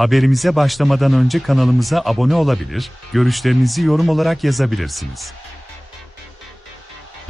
Haberimize başlamadan önce kanalımıza abone olabilir, görüşlerinizi yorum olarak yazabilirsiniz.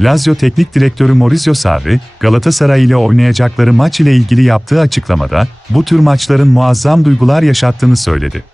Lazio Teknik Direktörü Maurizio Sarri, Galatasaray ile oynayacakları maç ile ilgili yaptığı açıklamada, bu tür maçların muazzam duygular yaşattığını söyledi.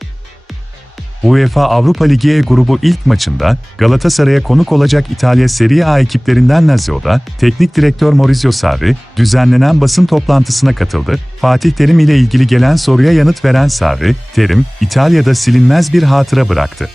UEFA Avrupa Ligi E grubu ilk maçında Galatasaray'a konuk olacak İtalya Serie A ekiplerinden Lazio'da teknik direktör Maurizio Sarri düzenlenen basın toplantısına katıldı. Fatih Terim ile ilgili gelen soruya yanıt veren Sarri, Terim, İtalya'da silinmez bir hatıra bıraktı.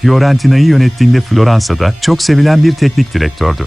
Fiorentina'yı yönettiğinde Floransa'da çok sevilen bir teknik direktördü.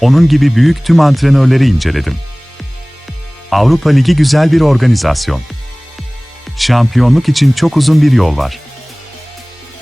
Onun gibi büyük tüm antrenörleri inceledim. Avrupa Ligi güzel bir organizasyon. Şampiyonluk için çok uzun bir yol var.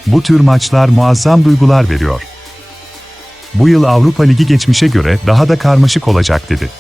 Bu tür maçlar muazzam duygular veriyor. Bu yıl Avrupa Ligi geçmişe göre daha da karmaşık olacak dedi.